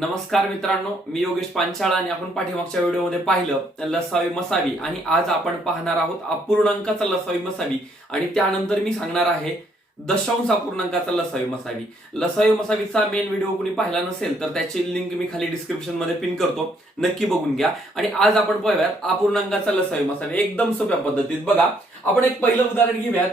नमस्कार मित्रांनो मी योगेश पांचाळ आणि आपण पाठीमागच्या व्हिडिओमध्ये पाहिलं लसावी मसावी आणि आज आपण पाहणार आहोत अपूर्णांकाचा लसावी मसावी. आणि त्यानंतर मी सांगणार आहे दशांश अपूर्णांकाचा लसावी मसावी. लसावी मसावीचा मेन व्हिडिओ कुणी पाहिला नसेल तर त्याची लिंक मी खाली डिस्क्रिप्शनमध्ये पिन करतो. नक्की बघून घ्या. आणि आज आपण पाहूयात अपूर्णांकाचा लसावी मसावी. एकदम सोप्या पद्धतीत. बघा आपण एक पहिलं उदाहरण घेऊयात.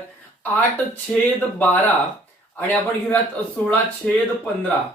आठ छेद बारा आणि आपण घेऊयात सोळा छेद पंधरा.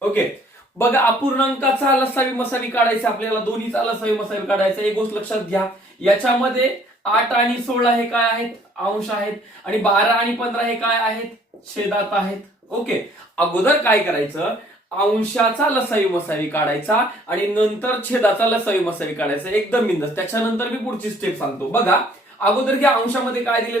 ओके. बघा अपूर्णांकाचा लसावी मसावी काढायचा आपल्याला दोन्हीचा लसावी मसावी काढायचा. एक गोष्ट लक्षात घ्या. याच्यामध्ये आठ आणि सोळा हे काय आहेत? अंश आहेत. आणि बारा आणि पंधरा हे काय आहेत? छेदात आहेत. ओके. अगोदर काय करायचं? अंशाचा लसावी मसावी काढायचा आणि नंतर छेदाचा लसावी मसावी काढायचा. एकदम बिंदस. त्याच्यानंतर मी पुढची स्टेप सांगतो. बघा अगोदर घ्या अंशामध्ये काय दिले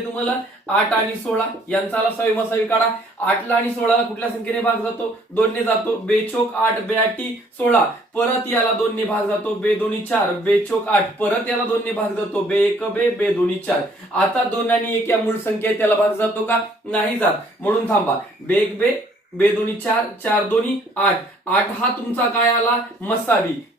तुम्हाला? आठ आणि सोळा यांचा लसावी मसावी काढा. आठला आणि सोळाला कुठल्या संख्येने भाग जातो? दोनने जातो. बेचोक आठ बेआटी सोळा. परत याला दोनने भाग जातो. बे दोन्ही चार. बेचोक आठ. परत याला दोनने भाग जातो. बे एक बे बे दोन्ही चार. आता दोन आणि एक या मूळ संख्या त्याला भाग जातो का? नाही जात. म्हणून थांबा. बे एक बे बे दोन्ही चार. चार दोन्ही आठ. आठ हा तुमचा काय आला? मसावी.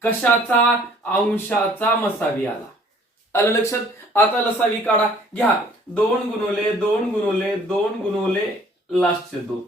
कशाचा? अंशाचा मसावी आला. आलं लक्षात? आता लसावी काढा. घ्या. दोन गुणवले दोन गुणवले दोन गुणवले लास्टचे दोन.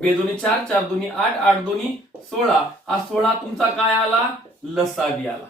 बेदोनी चार चार दोन्ही आठ आठ दोन्ही सोळा. हा सोळा तुमचा काय आला? लसावी आला.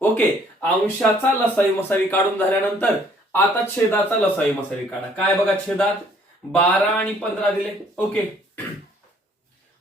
ओके. अंशाचा लसावी मसावी काढून झाल्यानंतर आता छेदाचा लसावी मसावी काढा. काय बघा छेदात? बारा आणि पंधरा दिले. ओके.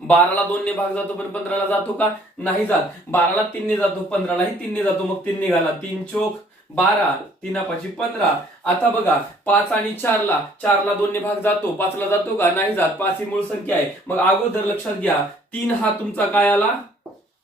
बाराला दोनने भाग जातो पण पंधराला जातो का? नाही जात. बाराला तीनने जातो पंधरालाही तीनने जातो मग तीन निघाला. तीन चोख बारा तीना पाची पंधरा. आता बघा पाच आणि चारला चारला दोनने भाग जातो पाचला जातो का? नाही जात. पाच ही मूळ संख्या आहे. मग अगोदर लक्षात घ्या तीन हा तुमचा काय आला?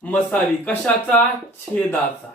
मसावी. कशाचा? छेदाचा.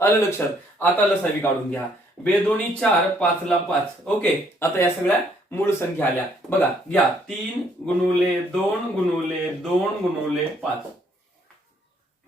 आलं लक्षात? आता लसावी काढून घ्या. बेदोणी चार पाचला पाच. ओके. आता या सगळ्या मूळ संख्या आल्या. बघा घ्या तीन गुणुले दोन गुणुले दोन गुणुले पाच.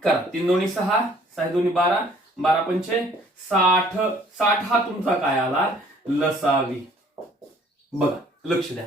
करा. तीन दोन्ही सहा सहा दोन्ही बारा बारा पंचे साठ. साठ हा तुमचा काय आला? लसावी. बघा लक्ष द्या.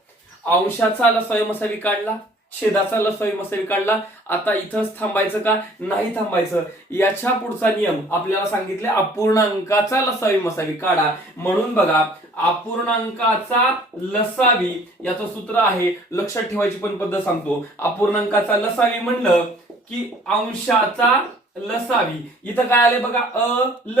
अंशाचा लसावी मसावी काढला. छेदाचा लसावी मसावी काढला. आता इथंच थांबायचं का? नाही थांबायचं. याच्या पुढचा नियम आपल्याला सांगितले अपूर्णांकाचा लसावी मसावी काढा. म्हणून बघा अपूर्णांकाचा लसावी याचं सूत्र आहे. लक्षात ठेवायची पण पद्धत सांगतो. अपूर्णांकाचा लसावी म्हणलं की अंशाचा लसावी. इथं काय आले बघा? अ ल.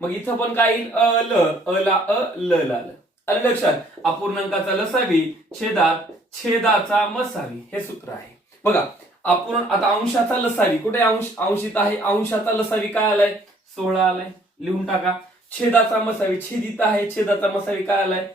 मग इथं पण काय येईल? अ ल. अ ला अ ल ला ल. आलं लक्षात अपूर्णांकाचा लसावी छेदात छेदाचा मसावी हे सूत्र आहे. बघा अपूर्ण आता अंशाचा लसावी कुठे अंश अंशित आहे? अंशाचा लसावी काय आलाय? सोळा आलाय. लिहून टाका. छेदाचा मसावी छेदित आहे छेदाचा मसावी काय आलाय?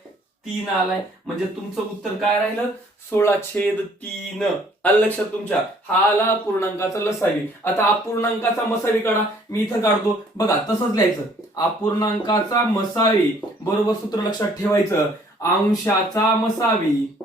तीन आलाय. म्हणजे तुमचं उत्तर काय राहिलं? सोळा छेद तीन. आलं लक्षात तुमच्या? हा आला अपूर्णांकाचा लसावी. आता अपूर्णांकाचा मसावी काढा. मी इथं काढतो. बघा तसंच लिहायचं. अपूर्णांकाचा मसावी. बरोबर सूत्र लक्षात ठेवायचं. अंशाचा मसावी.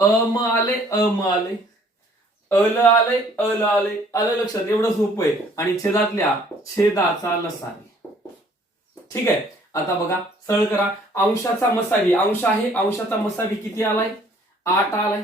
अम आले अम आले. अल आले अल आले. आलं लक्षात? एवढं सोपं आहे. आणि छेदातल्या छेदाचा लसावी. ठीक आहे? आता बघा सरळ करा. अंशाचा मसावी. अंश आहे अंशाचा मसावी किती आलाय? आठ आलाय.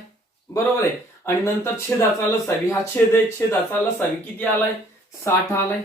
बरोबर आहे? आणि नंतर छेदाचा लसावी. हा छेद आहे छेदाचा लसावी. किती आलाय? साठ आलाय.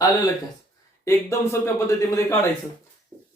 आलं लक्षात? एकदम सोप्या पद्धतीमध्ये काढायचं.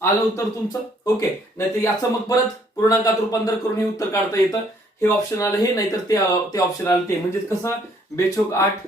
आलं उत्तर तुमचं? ओके. नाहीतर याचं मग परत पूर्णांकात रूपांतर करून हे उत्तर काढता येतं. हे ऑप्शन आलं हे नाहीतर ते ते ऑप्शन आलं ते. म्हणजे कसं? बेचोक आठ.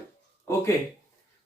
ओके.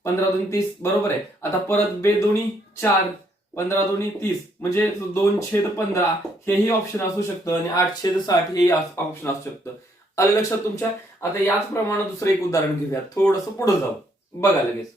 पंधरा दोन तीस. बरोबर आहे? आता परत बे दोन्ही चार. पंधरा दोन्ही तीस. म्हणजे दोन छेद पंधरा हेही ऑप्शन असू शकतं आणि आठ छेद साठ हे ऑप्शन असू शकतं. आलं लक्षात तुमच्या? आता याच प्रमाणे दुसरं एक उदाहरण घेऊयात. थोडस पुढे जाऊ. बघा लगेच.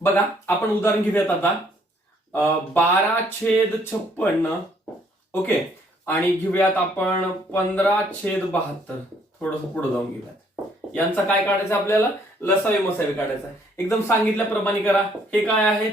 बघा आपण उदाहरण घेऊयात आता. बारा छेद छप्पन्न ओके. आणि घेऊयात आपण पंधरा छेद बहात्तर. थोडस पुढे जाऊन घेऊयात. यांचा काय काढायचं आपल्याला? लसावी मसावी काढायचा एकदम सांगितल्याप्रमाणे करा. हे काय आहेत?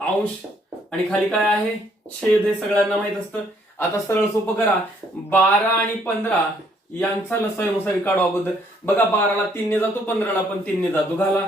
अंश आणि खाली काय आहे? छेद हे सगळ्यांना माहीत असतं. आता सरळ सोपं करा. बारा आणि पंधरा यांचा लसावी मसावी काढू अगोदर. बघा बाराला तीनने जातो पंधराला पण तीनने जातो. घाला.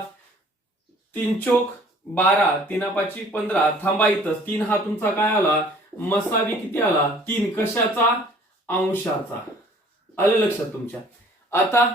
तीन चोक बारा. तीना पाची पंधरा. थांबा इथंच तीन हा तुमचा काय आला? मसावी किती आला? तीन. कशाचा? अंशाचा. आलं लक्षात तुमच्या. आता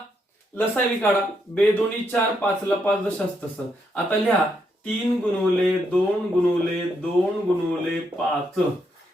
लसावी काढा. बे दोन्ही चार पाचला पाच दशास्त आता लिहा. तीन गुणवले दोन गुणवले दोन गुणवले पाच.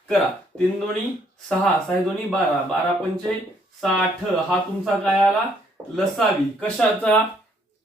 करा. तीन दोन्ही सहा सहा दोन्ही बारा. बारा पंचे साठ. हा तुमचा काय आला? लसावी. कशाचा?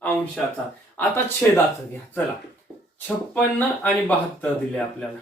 अंशाचा. आता छेदाचं घ्या. चला. छप्पन्न आणि बहात्तर दिले आपल्याला.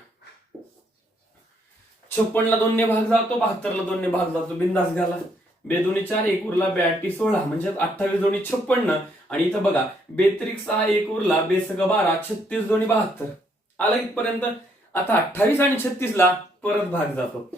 छप्पनला दोनने भाग जातो बहात्तरला दोनने भाग जातो. बिंदास घाला बेदोनी चार एक उरला ब्याऐंशी सोळा म्हणजे अठ्ठावीस दोन्ही छप्पन्न. आणि इथं बघा बेत्रिक सहा एक उरला बेसग बारा छत्तीस दोन्ही बहात्तर. आलं इथपर्यंत? आता अठ्ठावीस आणि छत्तीस ला परत भाग जातो.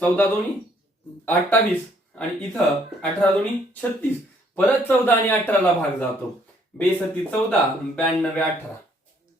चौदा दोन्ही अठ्ठावीस. आणि इथं अठरा दोन्ही छत्तीस. परत चौदा आणि अठराला भाग जातो. बेसती चौदा ब्याण्णव अठरा.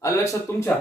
आलं लक्षात तुमच्या?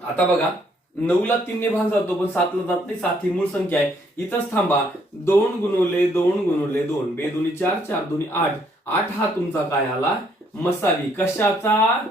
आता बघा नऊला तीनने भाग जातो पण सातला जात नाही. सात ही मूळ संख्या आहे. इथंच थांबा. दोन गुणवले दोन गुणवले दोन. बे दोन्ही चार चार दोन्ही आठ. आठ हा तुमचा काय आला? मसावी. कशाचा?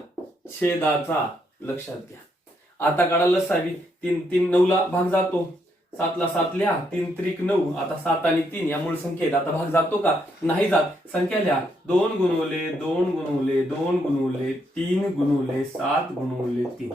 छेदाचा. लक्षात घ्या. आता काढा लसावी. तीन तीन नऊला भाग जातो. सातला सात लिहा. तीन त्रिक नऊ. आता सात आणि तीन या मूळ संख्येत आता भाग जातो का? नाही जात. संख्या लिहा. दोन गुणवले दोन गुणवले दोन गुणवले तीन गुणवले सात गुणवले तीन.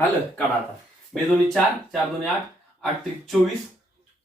आलं काढा आता. बे दोन्ही चार चार दोन्ही आठ आठ त्रिक चोवीस.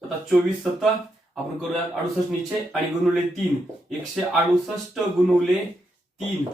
आता चोवीस सत्ता आपण करूयात अडुसष्ट निचे आणि गुणवले तीन. एकशे अडुसष्ट गुणवले तीन.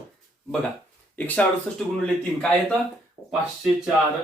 बघा एकशे अडुसष्ट गुणवले तीन. काय येतं? पाचशे चार.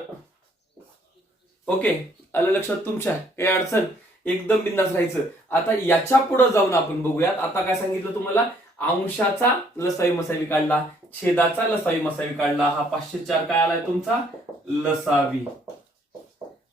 ओके आलं लक्षात तुमच्या? काही अडचण? एकदम बिंदास राहायचं. आता याच्यापुढे जाऊन आपण बघूयात. आता काय सांगितलं तुम्हाला? अंशाचा लसाई मसावी काढला छेदाचा लसावी मसावी काढला. हा पाचशे चार काय आलाय तुमचा? लसावी.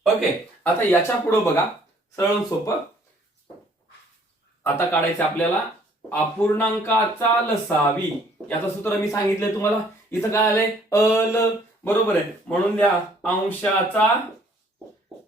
ओके आता याच्यापुढे बघा. सरळ सोपं. आता काढायचं आपल्याला अपूर्णांकाचा लसावी. याचं सूत्र मी सांगितलंय तुम्हाला. इथं काय आलंय? अल बरोबर आहे. म्हणून लिहा. अंशाचा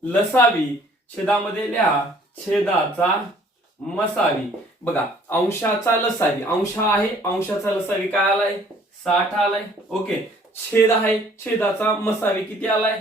लसावी. छेदामध्ये लिहा. छेदाचा मसावी. बघा अंशाचा लसावी अंश आहे अंशाचा लसावी काय आलाय? साठ आलाय. ओके. छेद आहे छेदाचा मसावी किती आलाय?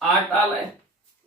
आठ आलाय.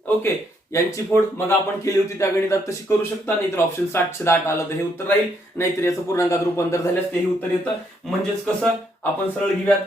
ओके. यांची फोड मग आपण केली होती त्या गणितात तशी करू शकता. नाहीतर ऑप्शन साठ छेद आठ आलं तर हे उत्तर राहील. नाहीतर याचं पूर्णांकात रूपांतर झाल्यास तेही उत्तर येतं. म्हणजेच कसं? आपण सरळ घेऊयात.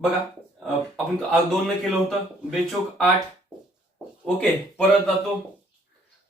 बघा आपण दोन न केलं होतं. बेचोक आठ. ओके. परत जातो.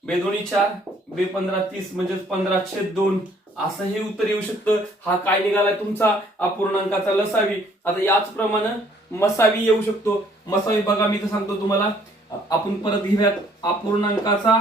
बे दोन्ही चार बे पंधरा तीस म्हणजे पंधरा छेद दोन असं हे उत्तर येऊ शकतं. हा काय निघालाय तुमचा? अपूर्णांकाचा लसावी. आता याच प्रमाणे मसावी येऊ शकतो. मसावी बघा मी तर सांगतो तुम्हाला. आपण परत घेऊयात. अपूर्णांकाचा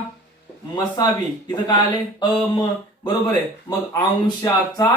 मसावी. इथं काय आले म. बरोबर आहे. मग अंशाचा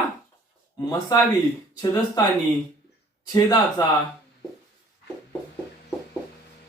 मसावी छेदस्थानी छेदाचा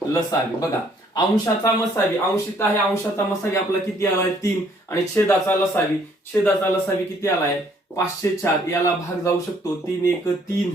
लसावी. बघा. अंशाचा मसावी अंशित आहे अंशाचा मसावी आपला किती आलाय? तीन. आणि छेदाचा लसावी. छेदाचा लसावी किती आलाय? पाचशे चार. याला भाग जाऊ शकतो. तीन एक तीन.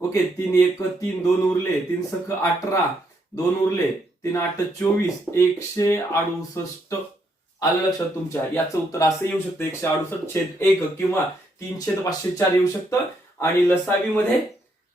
ओके तीन एक तीन. दोन उरले. तीन सख अठरा. दोन उरले. तीन आठ चोवीस. एकशे अडुसष्ट. आलं लक्षात तुमच्या? याचं उत्तर असं येऊ शकतं. एकशे अडुसष्ट छेद एक किंवा तीन छेद पाचशे चार येऊ शकतं. आणि लसावीमध्ये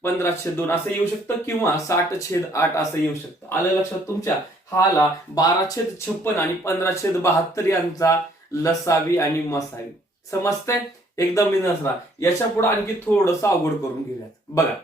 पंधरा छेद दोन असं येऊ शकतं किंवा साठ छेद आठ असं येऊ शकतं. आलं लक्षात तुमच्या? हाला बारा छेद छप्पन आणि पंधरा छेद बहात्तर यांचा लसावी आणि मसावी. समजतंय? एकदम मी नसला याच्यापुढे आणखी थोडस अवघड करून घेऊयात. बघा.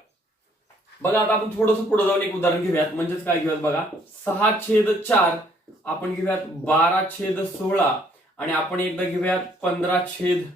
बघा आता आपण थोडस पुढे जाऊन एक उदाहरण घेऊयात. म्हणजेच काय घेऊयात बघा? सहा छेद चार आपण घेऊयात बारा छेद सोळा आणि आपण एकदा घेऊयात पंधरा छेद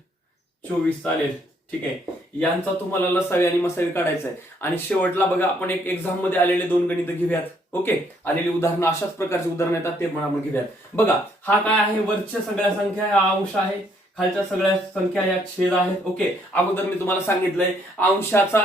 चोवीस. चालेल. ठीक आहे? यांचा तुम्हाला लसावी आणि मसावी काढायचा आहे आणि शेवटला बघा आपण एक एक्झाममध्ये आलेले दोन गणित घेऊयात. ओके? आलेली उदाहरणं अशाच प्रकारची उदाहरणं येतात ते पण आपण घेऊयात. बघा हा काय आहे? वरच्या सगळ्या संख्या हा अंश आहे. खालच्या सगळ्या संख्या या छेद आहेत. ओके? अगोदर मी तुम्हाला सांगितलंय अंशाचा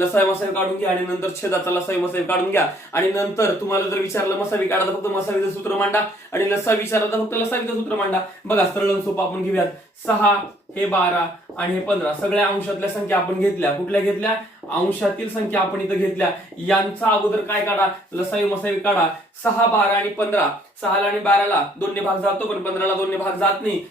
लसाई मसावी काढून घ्या आणि नंतर छेदाचा लसाई मसावी काढून घ्या. आणि नंतर तुम्हाला जर विचारलं मसावी काढा तर फक्त मसावीचं सूत्र मांडा. आणि लसा विचारलं तर फक्त लसावीचं सूत्र मांडा. बघा सरळ सोपं आपण घेऊयात. सहा हे बारा आणि हे पंधरा. सगळ्या अंशातल्या संख्या आपण घेतल्या. कुठल्या घेतल्या? अंशातील संख्या आपण इथं घेतल्या. यांचा अगोदर काय काढा? लसावी मसावी काढा. सहा बारा आणि पंधरा. सहाला आणि बाराला दोन्ही भाग जातो पण पंधराला दोन्ही भाग जात नाही.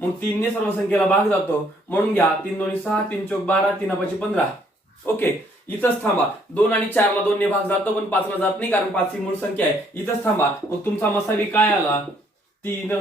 मग तीनने सर्व संख्येला भाग जातो. म्हणून घ्या. तीन दोन्ही सहा तीन चौक बारा तीन पाचशे पंधरा. ओके. इथंच थांबा. दोन आणि चारला दोनने भाग जातो पण पाचला जात नाही कारण पाच ही मूळ संख्या आहे. इथंच थांबा. मग तुमचा मसावी काय आला? तीन.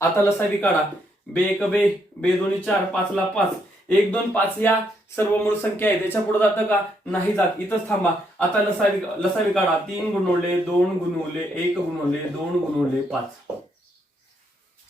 आता लसावी काढा. बे एक बे. बे दोन्ही चार पाचला पाच. एक दोन पाच या सर्व मूळ संख्या आहे त्याच्या पुढे जातं का? नाही जात. इथंच थांबा. आता लसावी लसावी काढा. तीन गुणवले दोन गुणवले एक गुणवले दोन गुणवले पाच.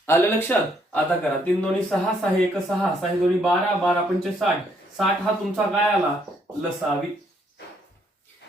आलं लक्षात? आता करा. तीन दोन्ही सहा सहा एक सहा. सहा दोन्ही बारा बारा पंचे साठ साठ हा तुमचा काय आला? लसावी.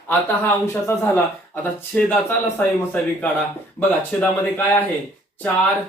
आता हा अंशाचा झाला. आता छेदाचा लसावी मसावी काढा. बघा छेदामध्ये काय आहे? चार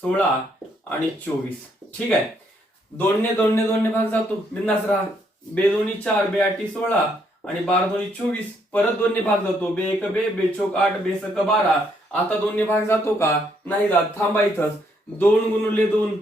सोळा आणि चोवीस. ठीक आहे? दोनने दोनने दोनने भाग जातो. बिंदास राहा. बे दोन्ही चार बे आठी सोळा आणि बारा दोन्ही चोवीस. परत दोन्ही भाग जातो. बे एक बे बे चोक आठ बे सक बारा. आता दोन्ही भाग जातो का? नाही जात. थांबा इथंच दोन गुणुले दोन.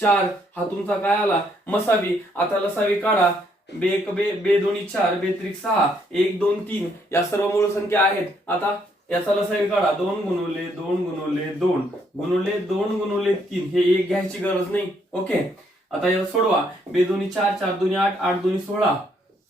चार हा तुमचा काय आला? मसावी. आता लसावी काढा. बे एक बे बे दोन्ही चार बे त्रिक सहा एक दोन तीन. या सर्व मूळ संख्या आहेत. आता याचा लसावी काढा. दोन गुणवले दोन गुणवले दोन. गुणवले दोन गुणवले तीन. हे एक घ्यायची गरज नाही. ओके. आता याला सोडवा. बे दोन्ही चार चार दोन्ही आठ आठ दोन्ही सोळा.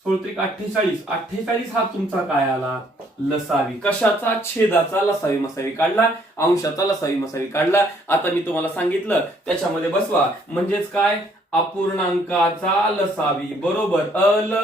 सोळत्रिक अठ्ठेचाळीस. अठ्ठेचाळीस हा तुमचा काय आला? लसावी. कशाचा? छेदाचा लसावी मसावी काढला. अंशाचा लसावी मसावी काढला. आता मी तुम्हाला सांगितलं त्याच्यामध्ये बसवा. म्हणजेच काय? अपूर्णांकाचा लसावी. बरोबर. अल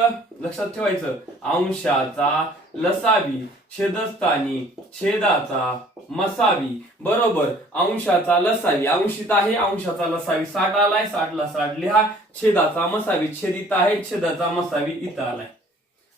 लक्षात ठेवायचं. अंशाचा लसावी. छेदस्थानी. छेदाचा मसावी. बरोबर. अंशाचा लसावी. अंशित आहे. अंशाचा लसावी. साठ आलाय. साठला साठ लिहा. छेदाचा मसावी. छेदित आहे. छेदाचा मसावी इथं आलाय.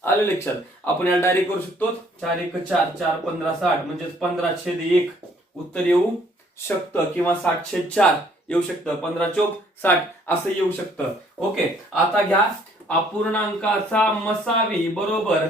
आलं लक्षात आपण याला डायरेक्ट करू शकतो. चार एक चार चार पंधरा साठ. म्हणजेच पंधरा छेद एक. उत्तर येऊ शकतं. किंवा साठ छेद चार येऊ शकतं. पंधरा चोप साठ असं येऊ शकतं. ओके आता घ्या. अपूर्णांकाचा मसावी बरोबर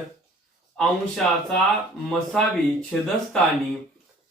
अंशाचा मसावी छेदस्थानी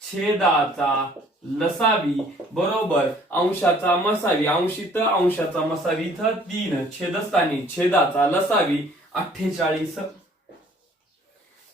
छेदाचा लसावी बरोबर अंशाचा मसावी. अंशित अंशाचा मसावी इथं तीन. छेदस्थानी छेदाचा लसावी अठ्ठेचाळीस.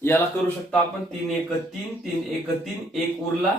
याला करू शकता आपण तीन एक तीन तीन एक तीन एक उरला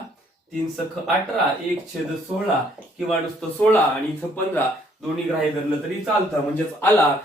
तीन सख अठरा एक छेद सोळा किंवा नुसतं सोळा आणि इथं पंधरा. दोन्ही ग्राह्य धरलं तरी चालतं. म्हणजेच आला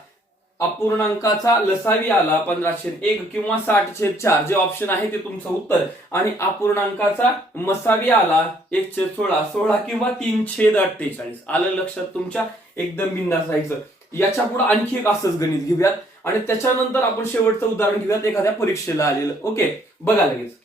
अपूर्णांकाचा लसावी आला पंधरा छेद एक किंवा साठ छेद चार. जे ऑप्शन आहे ते तुमचं उत्तर. आणि अपूर्णांकाचा मसावी आला एक छेद सोळा सोळा किंवा तीन छेद अठ्ठेचाळीस. आलं लक्षात तुमच्या? एकदम बिंदास राहायचं याच्यापुढे आणखी एक असंच गणित घेऊयात. आणि त्याच्यानंतर आपण शेवटचं उदाहरण घेऊयात एखाद्या परीक्षेला आलेलं. ओके बघा लगेच.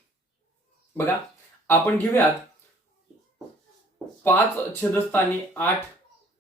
बघा आपण घेऊयात पाच छेदस्थानी आठ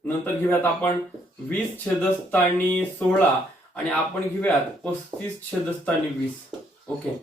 नंतर घेऊयात आपण वीस छेदस्थानी सोळा आणि आपण घेऊयात पस्तीस छेदस्थानी वीस. ओके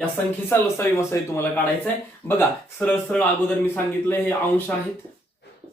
या संख्येचा लसावी मसावी तुम्हाला काढायचा आहे. बघा सरळ सरळ अगोदर मी सांगितलं हे अंश आहेत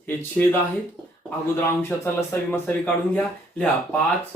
हे छेद आहेत. अगोदर अंशाचा लसावी मसावी काढून घ्या. लिहा पाच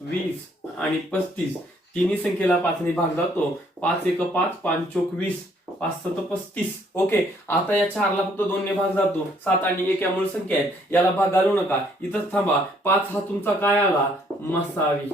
वीस आणि पस्तीस. तिन्ही संख्येला पाचने भाग जातो. पाच एक पाच पाच चोक वीस पाच सत पस्तीस. ओके आता या चारला फक्त दोनने भाग जातो. सात आणि एक या मूळ संख्या आहे याला भाग घालू नका. इथंच थांबा. पाच हा तुमचा काय आला? मसावी.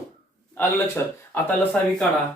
आलं लक्षात? आता लसावी काढा.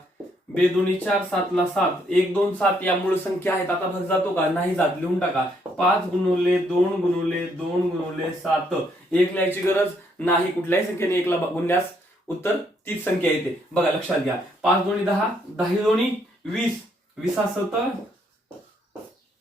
बे दोन्ही चार सातला सात. एक दोन सात या मूळ संख्या आहेत. आता भाग जातो का? नाही जात. लिहून टाका. पाच गुणवले दोन गुणवले दोन गुणवले सात. एक लिहायची गरज? नाही. कुठल्याही संख्येने एकला गुणल्यास उत्तर तीच संख्या येते. बघा लक्षात घ्या. पाच दोन्ही दहा दहा दोन्ही वीस. विसा सत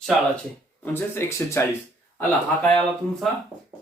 चाळाचे. म्हणजेच एकशे चाळीस. आला हा काय आला तुमचा?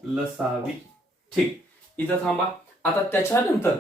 लसावी. ठीक. इथं थांबा. आता त्याच्यानंतर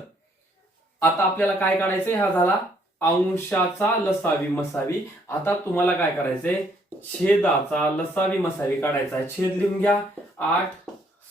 आता आपल्याला काय काढायचंय? हा झाला अंशाचा लसावी मसावी. आता तुम्हाला काय करायचंय? छेदाचा लसावी मसावी काढायचा आहे. छेद लिहून घ्या. आठ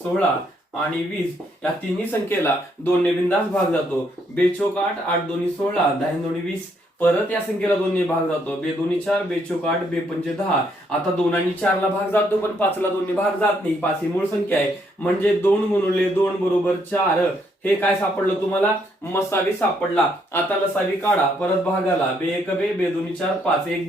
सोळा. आणि वीस या तिन्ही संख्येला दोन बिंदास भाग जातो. बेचोक आठ आठ दोन्ही सोळा दहा दोन्ही वीस. परत या संख्येला दोन्ही भाग जातो. बे दोन्ही चार बे चोक आठ बे पंचे दहा. आता दोन आणि चारला भाग जातो पण पाचला दोन्ही भाग जात नाही. पाच ही मूळ संख्या आहे. म्हणजे दोन गुणुले दोन बरोबर चार. हे काय सापडलं तुम्हाला? मसावी सापडला. आता लसावी काढा. परत भागाला. बे एक बे बे दोन्ही चार पाच. एक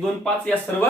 दोन पाच या सर्व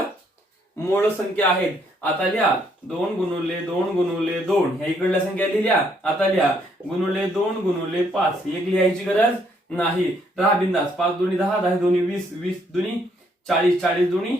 मूळ संख्या आहेत. आता लिहा. दोन गुणुले दोन गुणुले दोन. ह्या इकडल्या संख्या लिहिल्या आता लिहा. गुणुले दोन गुणुले पाच. एक लिहायची गरज नाही. दहा बिंदास. पाच दोन्ही दहा दहा दोन्ही वीस वीस दोन्ही चाळीस चाळीस दोन्ही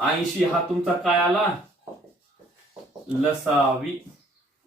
ऐंशी. हा तुमचा काय आला? लसावी.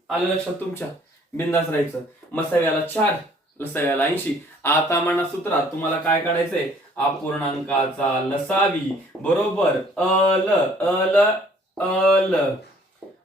आलं लक्षात तुमच्या? बिंदास राहायचं. मसाव्याला चार लसाव्याला ऐंशी. आता म्हणा सूत्रात तुम्हाला काय काढायचंय? अपूर्णांकाचा लसावी. बरोबर. अल अल अल.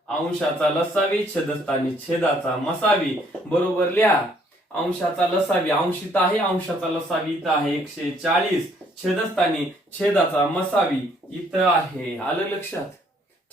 अंशाचा लसावी छेदस्थानी छेदाचा मसावी. बरोबर लिहा. अंशाचा लसावी अंशित आहे अंशाचा लसावी इथं आहे एकशे चाळीस. छेदस्थानी छेदाचा मसावी इथं आहे. आलं लक्षात?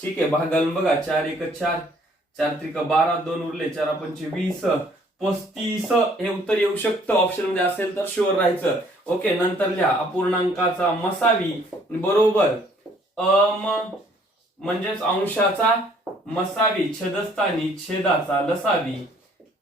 ठीक आहे भागाल बघा. चार एक चार. चार त्रिक बारा दोन उरले. चार पंचे वीस. पस्तीस हे उत्तर येऊ शकतं. ऑप्शनमध्ये असेल तर शुअर राहायचं. ओके नंतर लिहा. अपूर्णांकाचा मसावी. बरोबर. अम म्हणजेच अंशाचा मसावी. छेदस्थानी छेदाचा लसावी.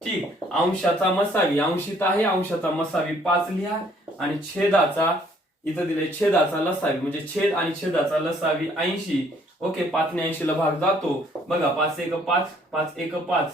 ठीक. अंशाचा मसावी. अंशित आहे अंशाचा मसावी. पाच लिहा. आणि छेदाचा इथं दिले छेदाचा लसावी. म्हणजे छेद आणि छेदाचा लसावी ऐंशी. ओके पाच ने ऐंशी ला भाग जातो. बघा पाच एक पाच पाच एक पाच.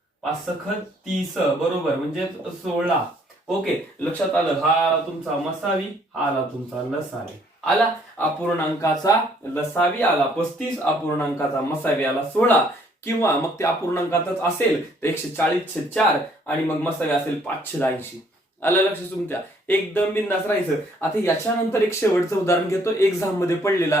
पाच सखत तीस बरोबर म्हणजे सोळा. ओके लक्षात आलं. हा आला तुमचा मसावी हा आला तुमचा लसावी. आला अपूर्णांकाचा लसावी आला पस्तीस अपूर्णांकाचा मसावी आला सोळा. किंवा मग ते अपूर्णांकातच असेल तर एकशे चाळीसशे चार आणि मग मसावी असेल पाचशे ऐंशी. आलं लक्ष तुमच्या एकदम बिंदास राहायचं. आता याच्यानंतर एक शेवटचं उदाहरण घेतो. एक्झाममध्ये पडलेला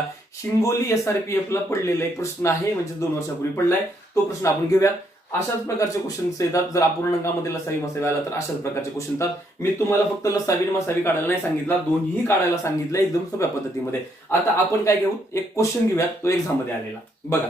हिंगोली एसआरपीएफ ला पडलेला एक प्रश्न आहे म्हणजे दोन वर्षापूर्वी पडलाय. तो प्रश्न आपण घेऊयात. अशाच प्रकारचे क्वेश्चन्स येतात. जर अपूर्णांकामध्ये लसावी मसावी आला तर अशाच प्रकारचे क्वेश्चन येतात. मी तुम्हाला फक्त लसावी आणि मसावी काढायला नाही सांगितला. दोन्ही काढायला सांगितलं एकदम सोप्या पद्धतीमध्ये. आता आपण काय घेऊ? एक क्वेश्चन घेऊयात. तो एक्झाममध्ये आलेला. बघा.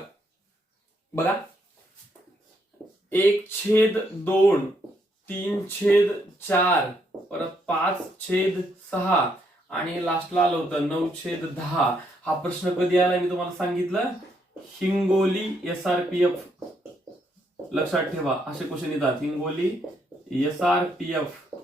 बघा. एक छेद दोन तीन छेद चार परत पाच छेद सहा आणि लास्टला आलं होतं नऊ छेद दहा. हा प्रश्न कधी आला? मी तुम्हाला सांगितलं. Hingoli S R P F लक्षात ठेवा असे क्वेश्चन येतात. Hingoli S R P F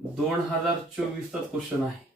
दोन हजार चोवीसचाच क्वेश्चन आहे.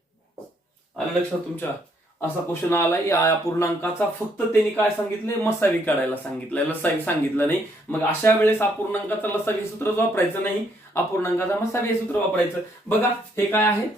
आलं लक्षात तुमच्या? असा क्वेश्चन आलाय या अपूर्णांकाचा फक्त त्यांनी काय सांगितलंय? मसावी काढायला सांगितलंय. लसावी सांगितलं नाही. मग अशा वेळेस अपूर्णांकाचा लसावी सूत्र वापरायचं नाही. अपूर्णांकाचा मसावी हे सूत्र वापरायचं. बघा हे काय आहेत?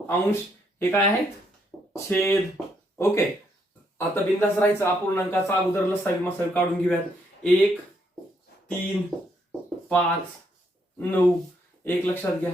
अंश हे काय आहेत? छेद. ओके. आता बिंदास राहायचं. अपूर्णांकाचा अगोदर लसावी मसावी काढून घेऊयात. एक तीन पाच नऊ एक लक्षात घ्या.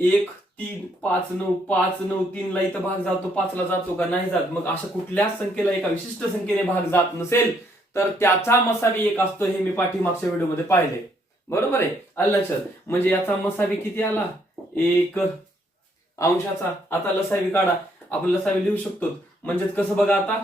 एक तीन पाच नऊ पाच नऊ तीन ला इथं भाग जातो पाचला जातो का? नाही जात. मग अशा कुठल्याच संख्येला एका विशिष्ट संख्येने भाग जात नसेल तर त्याचा मसावी एक असतो हे मी पाठीमागच्या व्हिडिओमध्ये पाहिले. बरोबर आहे? आलं म्हणजे याचा मसावी किती आला? एक अंशाचा. आता लसावी काढा. आपण लसावी लिहू शकतो. म्हणजेच कसं बघा आता?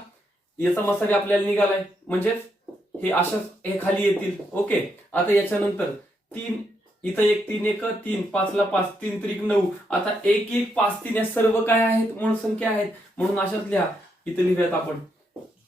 याचा मसावी आपल्याला निघालाय. म्हणजेच हे अशाच हे खाली येतील. ओके आता याच्यानंतर तीन इथं एक तीन एक तीन पाचला पाच तीन त्रिक नऊ. आता एक एक पाच तीन या सर्व काय आहेत? मूळ संख्या आहेत. म्हणून अशाच लिहा. इथं लिहूयात आपण.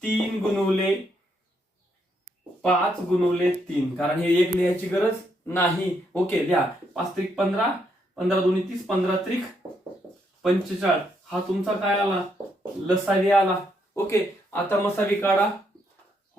तीन गुणवले पाच गुणवले तीन. कारण हे एक लिहायची गरज नाही. ओके लिहा. पाच त्रिक पंधरा. पंधरा दोन्ही तीस. पंधरा त्रिक पंचेचाळीस. हा तुमचा काय आला? लसावी आला. ओके आता मसावी काढा.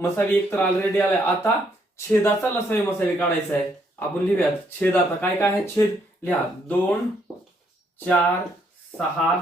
मसावी एक तर ऑलरेडी आलाय. आता छेदाचा लसावी मसावी काढायचा आहे. आपण लिहूयात. छेद आता काय काय आहे छेद. लिहा. दोन चार सहा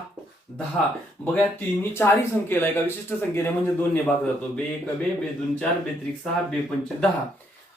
दहा. बघा तिन्ही चारही संख्येला एका विशिष्ट संख्येने म्हणजे दोनने भाग जातो. बे एक बे बे दोन चार बे त्रिक सहा बे पंच दहा.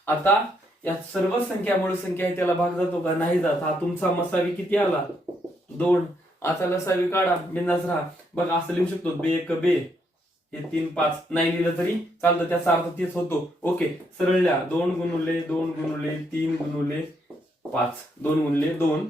आता या सर्व संख्या मूळ संख्या आहे त्याला भाग जातो का? नाही जात. हा तुमचा मसावी किती आला? दोन. आता लसावी काढा. बिंदास राहा. बघा असं लिहू शकतो. बे एक बे हे तीन पाच नाही लिहिलं तरी चालतं त्याचा अर्थ तेच होतो. ओके सरळ लिहा दोन गुणुले दोन गुणुले तीन गुणुले पाच. दोन गुणले दोन.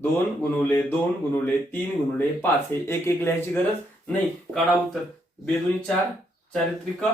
दोन गुणुले दोन गुणुले तीन गुणुले पाच. हे एक एक लिहायची गरज नाही. काढा उत्तर. बेदोनी चार चारित्रिक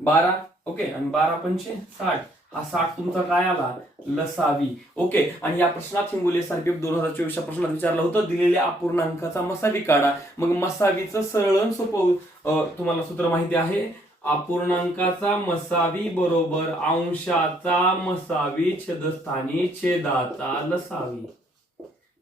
बारा. ओके आणि बारा पंचे साठ. हा साठ तुमचा काय आला? लसावी. ओके आणि या प्रश्नात हिंगोले सारखे दोन हजार चोवीसच्या प्रश्नात विचारलं होतं दिलेल्या अपूर्णांकाचा मसावी काढा. मग मसावीचं सरळ सोपं तुम्हाला सूत्र माहिती आहे? अपूर्णांकाचा मसावी बरोबर अंशाचा मसावी छेदस्थानी छेदाचा लसावी.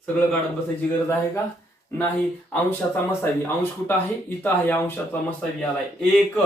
सगळं काढत बसायची गरज आहे का? नाही. अंशाचा मसावी. अंश कुठं आहे? इथं आहे. अंशाचा मसावी आलाय. एक.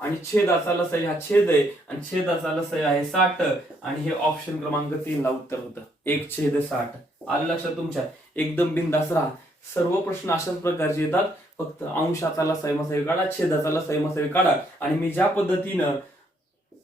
आणि छेदाचा लसय हा छेद आहे आणि छेदाचा लसय आहे साठ. आणि हे ऑप्शन क्रमांक तीन ला उत्तर होतं. एक छेद साठ. आलं लक्षात तुमच्या? एकदम बिंदास राहा. सर्व प्रश्न अशाच प्रकारचे येतात. फक्त अंशाचा लसाई मसाई काढा छेदाचा लसाई मसाई काढा. आणि मी ज्या पद्धतीनं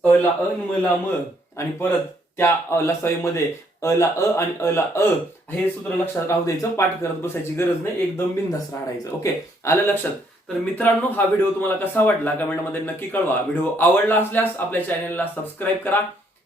अ ला अ म ला म आणि परत त्या अ लसाईमध्ये अ ला अ आणि अ ला अ हे सूत्र लक्षात राहू द्यायचं. पाठ करत बसायची गरज नाही. एकदम बिंदास राहायचं. ओके? आलं लक्षात? तर मित्रांनो हा व्हिडिओ तुम्हाला कसा वाटला कमेंटमध्ये नक्की कळवा. व्हिडिओ आवडला असल्यास आपल्या चॅनेलला सबस्क्राईब करा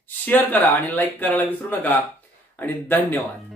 शेअर करा आणि लाईक करायला विसरू नका. आणि धन्यवाद.